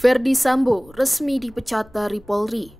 Verdi Sambo resmi dipecat dari Polri.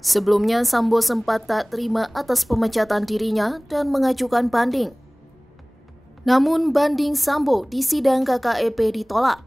Sebelumnya Sambo sempat tak terima atas pemecatan dirinya dan mengajukan banding. Namun banding Sambo di sidang KKEP ditolak.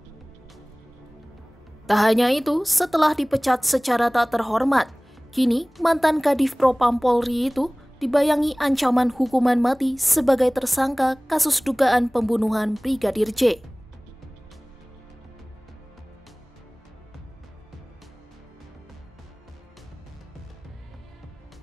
Tak hanya itu, setelah dipecat secara tak terhormat, kini mantan Kadif Propam Polri itu dibayangi ancaman hukuman mati sebagai tersangka kasus dugaan pembunuhan Brigadir J.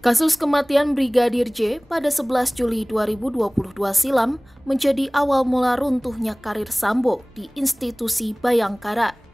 Kasus kematian Brigadir J pada 11 Juli 2022 silam menjadi awal mula runtuhnya karir Sambo di institusi Bayangkara.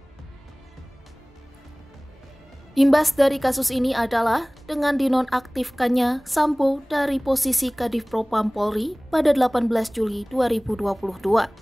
Imbas dari kasus ini adalah dengan dinonaktifkannya Sambo dari posisi Kadif Propam Polri pada 18 Juli 2022.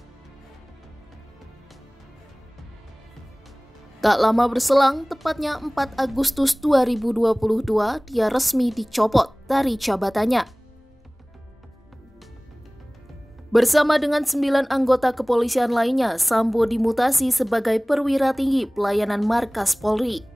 Tak lama berselang, tepatnya 4 Agustus 2022, dia resmi dicopot dari jabatannya. Bersama dengan sembilan anggota kepolisian lainnya, Sambo dimutasi sebagai perwira tinggi pelayanan markas Polri.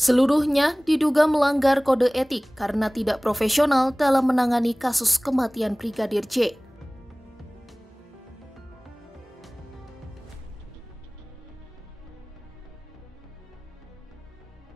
Seluruhnya diduga melanggar kode etik karena tidak profesional dalam menangani kasus kematian Brigadir J.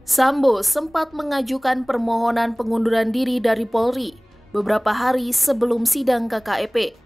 Sambo sempat mengajukan permohonan pengunduran diri dari Polri beberapa hari sebelum sidang KKEP.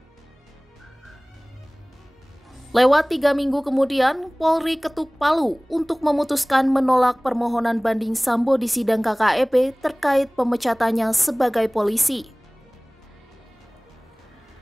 Lewat tiga minggu kemudian, Polri ketuk palu untuk memutuskan menolak permohonan banding Sambo di sidang KKEP terkait pemecatannya sebagai polisi.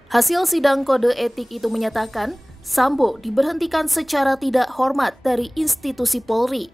Hasil sidang kode etik itu menyatakan, Sambo diberhentikan secara tidak hormat dari institusi Polri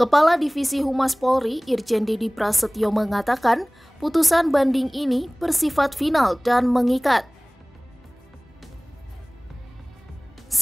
Kepala Divisi Humas Polri, Irjen Didi Prasetyo mengatakan, putusan banding ini bersifat final dan mengikat.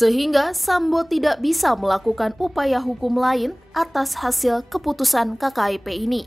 Sehingga Sambo tidak bisa melakukan upaya hukum lain atas hasil keputusan KKIP ini.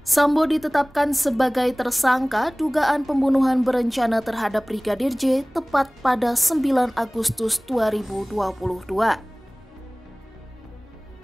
Sambo ditetapkan sebagai tersangka dugaan pembunuhan berencana terhadap Brigadir J tepat pada 9 Agustus 2022.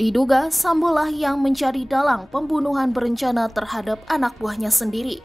Diduga Sambo lah yang mencari dalang pembunuhan berencana terhadap anak buahnya sendiri.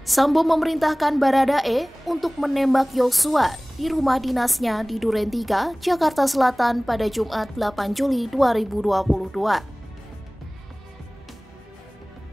Sambo memerintahkan Baradae untuk menembak Yosua di rumah dinasnya di Duren 3, Jakarta Selatan pada Jumat 8 Juli 2022.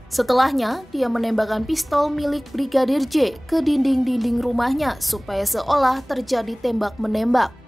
Setelahnya, dia menembakkan pistol milik Brigadir J ke dinding-dinding rumahnya supaya seolah terjadi tembak-menembak.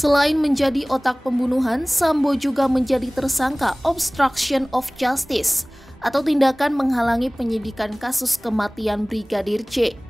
Selain menjadi otak pembunuhan, Sambo juga menjadi tersangka obstruction of justice atau tindakan menghalangi penyidikan kasus kematian Brigadir J.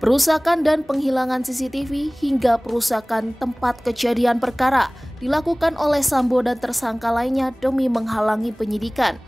Perusakan dan penghilangan CCTV hingga perusakan tempat kejadian perkara dilakukan oleh Sambo dan tersangka lainnya demi menghalangi penyidikan.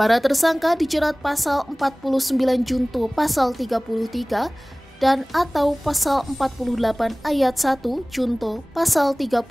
Para tersangka dijerat pasal 49 Junto pasal 33 dan atau pasal 48 ayat 1 Junto pasal 32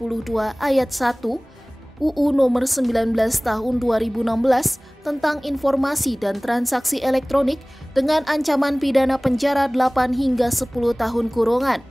ayat 1 UU nomor 19 tahun 2016 tentang informasi dan transaksi elektronik dengan ancaman pidana penjara 8 hingga 10 tahun kurungan.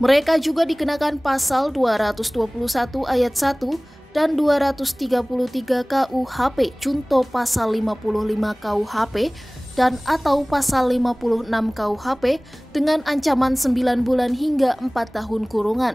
Mereka juga dikenakan pasal 221 ayat 1 dan 233 KUHP contoh pasal 55 KUHP dan atau pasal 56 KUHP dengan ancaman 9 bulan hingga 4 tahun kurungan.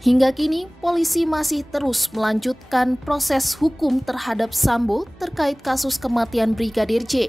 Hingga kini, polisi masih terus melanjutkan proses hukum terhadap Sambo terkait kasus kematian Brigadir J.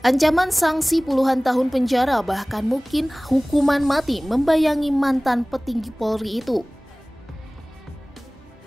Ancaman sanksi puluhan tahun penjara bahkan mungkin hukuman mati membayangi mantan petinggi Polri itu.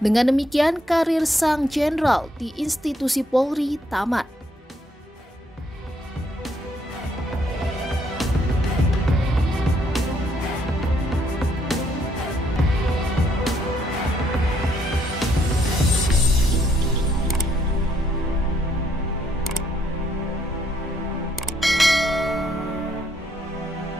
Dengan demikian, karir sang jenderal di institusi Polri tamat.